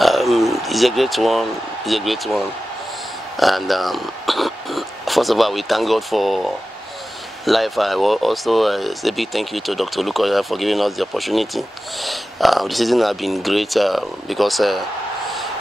Um, it's a great one. It's a great one. And um, first of all, we thank God for life. I also uh, a big thank you to Dr. Olukoya for giving us the opportunity. Uh, the season has been great uh, because uh,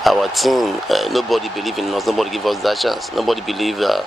our team, uh, nobody believed in us, nobody gave us that chance. Nobody believed uh,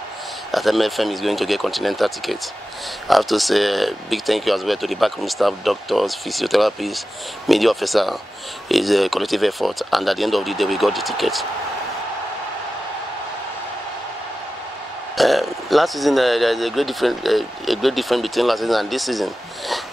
that MFM is going to get continental tickets. I have to say a big thank you as well to the backroom staff, doctors, physiotherapists, media officer. It's a collective effort, and at the end of the day, we got the tickets. Uh, last season, uh, there is a great difference, uh, a great difference between last season and this season.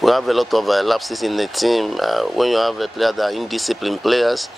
We have a lot of uh, lapses in the team. Uh, when you have a player that are indisciplined players,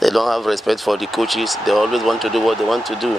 they don't have respect for the coaches. They always want to do what they want to do.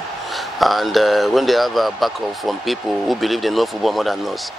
And uh, when they have a backup from people who believe they know football more than us,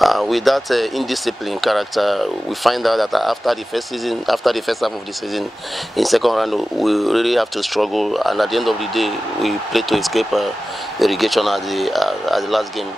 uh, with that uh, indisciplined character, we find out that after the first season, after the first half of the season, in second round, we really have to struggle. And at the end of the day, we play to escape uh, the relegation at the, uh, at the last game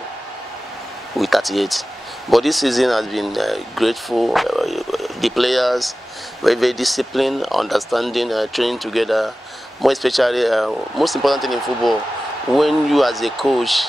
with 38. But this season has been uh, grateful. Uh, the players very, very disciplined, understanding, uh, training together. More especially, uh, most important thing in football, when you as a coach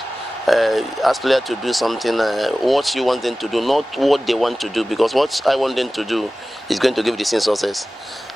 uh, ask players to do something, uh, what you want them to do, not what they want to do, because what I want them to do is going to give the team success.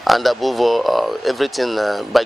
And above all, uh, everything uh, by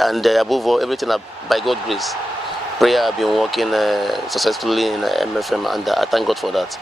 and uh, above all, everything uh, by God's grace. Prayer I've been working uh, successfully in uh, MFM, and uh, I thank God for that.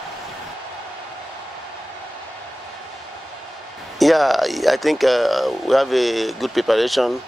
Yeah, I think uh, we have a good preparation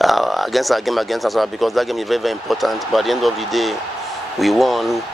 uh, against our game against Nasarawa because that game is very, very important. But at the end of the day, we won.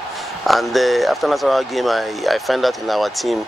And uh, after Nasarawa game, I, I find out in our team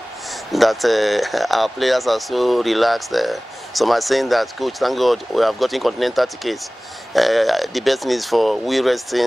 that uh, our players are so relaxed. Uh, some are saying that, Coach, thank God we have gotten continental tickets. Uh, the best thing is for we resting,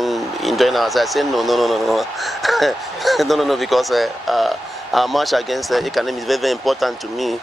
enjoying ourselves. I say, no, no, no, no, no. no, no, no, because uh, uh, our match against uh, El-Kanemi is very, very important to me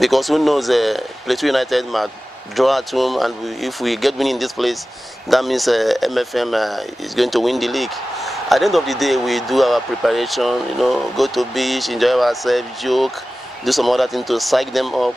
because who knows uh, Plateau United might draw at home and we, if we get winning in this place, that means uh, MFM uh, is going to win the league. At the end of the day, we do our preparation, you know, go to beach, enjoy ourselves, joke, do some other thing to psych them up.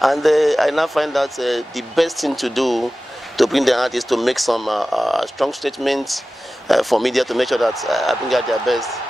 And uh, I now find that uh, the best thing to do to bring them out is to make some uh, uh, strong statements uh, for media to make sure that uh, I bring out their best.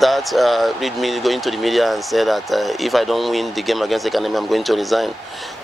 That uh, read me going to the media and say that uh, if I don't win the game against the academy, I'm going to resign.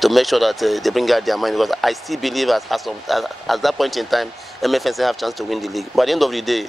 To make sure that uh, they bring out their mind because I still believe as, as, as at that point in time, MFM still have a chance to win the league. But at the end of the day,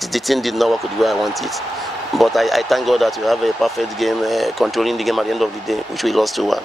the, the team did not work the way I wanted. But I, I thank God that we have a perfect game, uh, controlling the game at the end of the day, which we lost to one.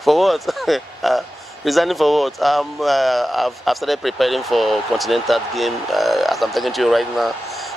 for what? uh, resigning for what? Um, uh, I've, I've started preparing for continental game. Uh, as I'm talking to you right now,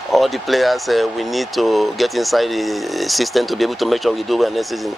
all the players uh, we need to get inside the system to be able to make sure we do well next season.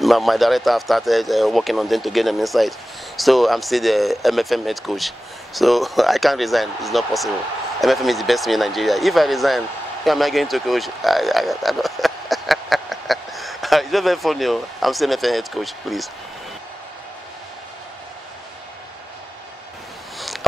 My, my director have started uh, working on them to get them inside. So I'm still the MFM head coach. So I can't resign. It's not possible. MFM is the best team in Nigeria. If I resign, who am I going to coach? I, I, I don't it's very funny. oh. I'm still MFM head coach, please.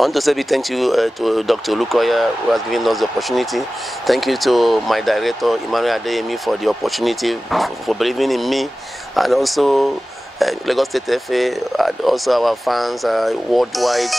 I want to say big thank you uh, to Dr. Olukoya who has given us the opportunity. Thank you to my director Emmanuel Adeyemi for the opportunity, for, for believing in me, and also uh, Lagos State FA, and also our fans uh, worldwide,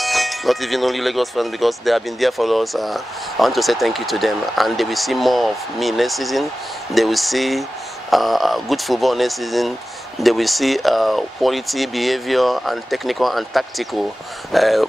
not even only Lagos fans because they have been there for us. Uh, I want to say thank you to them, and they will see more of me next season. They will see uh, good football next season. They will see uh, quality, behavior, and technical and tactical uh,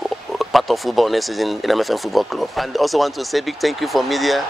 part of football next season in MFM Football Club. And also want to say big thank you for media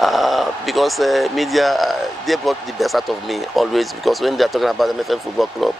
uh, because uh, media uh, they brought the best out of me always because when they are talking about MFM Football Club,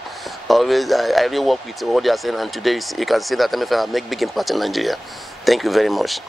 always I, I really work with what they are saying and today you, see, you can see that MFM have big impact in Nigeria. Thank you very much.